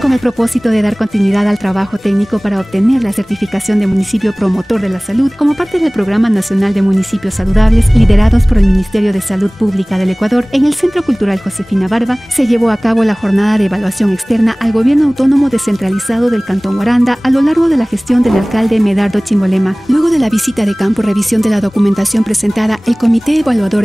Con el propósito de dar continuidad al trabajo técnico para obtener la certificación de municipio promotor de la salud como parte del Programa Nacional de Municipios Saludables liderados por el Ministerio de Salud Pública del Ecuador, en el Centro Cultural Josefina Barba se llevó a cabo la jornada de evaluación externa al gobierno autónomo descentralizado del Cantón Guaranda a lo largo de la gestión del alcalde Medardo Chimbolema. Luego de la visita de campo revisión de la documentación presentada, el Comité Evaluador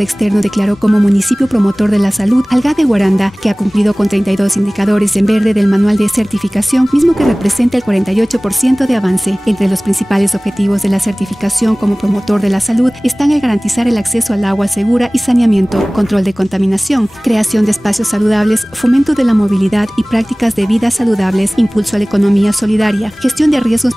Externo declaró como municipio promotor de la salud al de Guaranda, que ha cumplido con 32 indicadores en verde del manual de certificación, mismo que representa el 48% de avance. Entre los principales objetivos de la certificación como promotor de la salud están el garantizar el acceso al agua segura y saneamiento, control de contaminación, creación de espacios saludables, fomento de la movilidad y prácticas de vida saludables, impulso a la economía solidaria, gestión de riesgos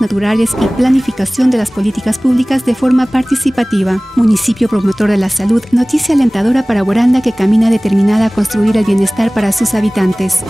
naturales y planificación de las políticas públicas de forma participativa. Municipio promotor de la salud, noticia alentadora para Guaranda que camina determinada a construir el bienestar para sus habitantes.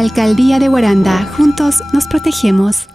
Alcaldía de Guaranda, juntos nos protegemos.